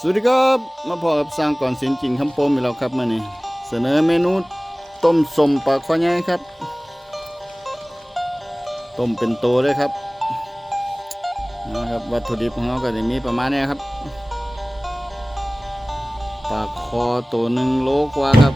สวัสดีครับมาพอกับสร้างก่อนสินกินคำโปมอีกแล้วครับมื่อนี้เสนอเมนูต้มสมปลาข้อใหญ่ครับ ต้มเป็นโตเลยครับนะครับวัตถุดิบของเราก็จะมีประมาณนี้ครับปลาคอตัวหนึ่งโลกว่าครับ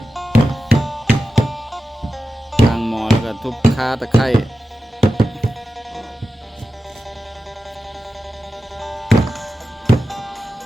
ตั้งหม้อแล้วก็ทุบขาตะไคร้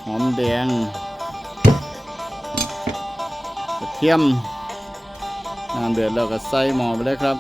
หอมแดงกระเทียมน้ำเดือดแล้วก็ใส่หม้อไปเลยครับ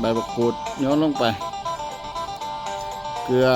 ใบบักกูดโยนลงไป เกลือ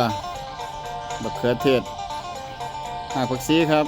บักเขือเทศหากผักชีครับ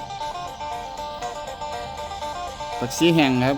ผักชีแห้งครับ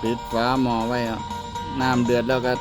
ปิดฝาหม้อไว้ครับน้ำเดือดแล้วก็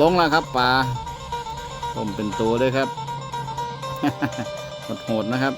ลงแล้วครับปลาต้มเป็นตัวเลยครับ โหดๆนะครับ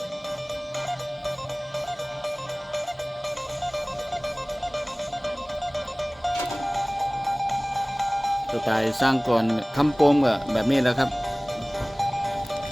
สไตล์สร้างก่อนคำโปมก็แบบนี้แล้วครับ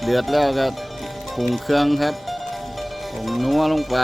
เดือดแล้วก็ปรุงเครื่องครับผงนัวลงไป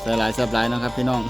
ใส่หลายสับหลายนะครับพี่น้อง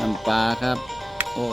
น้ำปลาครับ โอ้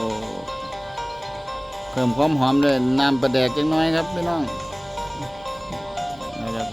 เพิ่มความหอมเลยน้ำปลาแดกจังน้อยครับพี่น้องนะครับ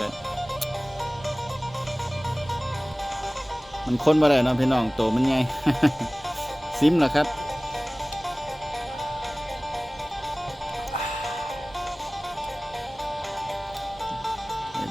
มันค้นมาได้นะพี่น้องโตมันไงซิมเหรอครับ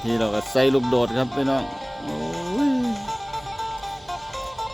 ที่เราก็ใส่ลูกโดดครับพี่น้องอ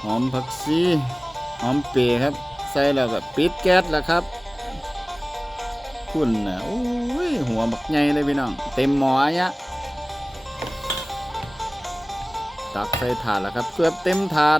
หอมผักชีหอมเปรย์ครับ ใส่แล้วก็ปิดแก๊สแล้วครับ คุณนะโอ้ยหัวบักใหญ่เลยพี่น้อง เต็มหมออะเนี่ยตักใส่ถาดแล้วครับเกือบเต็มถาด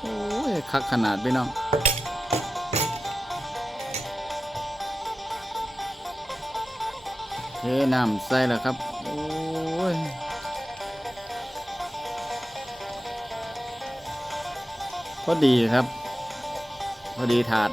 โอ้ยคักขนาดพี่น้องเทน้ำใส่แล้วครับ โอ้ยพอดีครับ พอดีถาด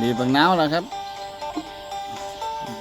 บีบบางน้าวแล้วครับ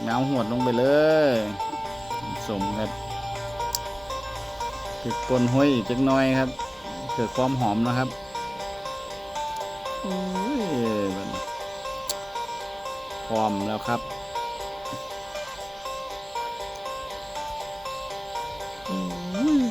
น้าวหวดลงไปเลยสมครับพริกป่นห้อยอีกจักหน้อยครับ เกิดความหอมนะครับโอ้ยมันพร้อมแล้วครับโอ้ย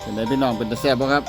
เป็นไงพี่น้องเป็นตะแซ่บบ่ครับ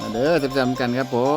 มาเด้อแซ่บๆกันครับผม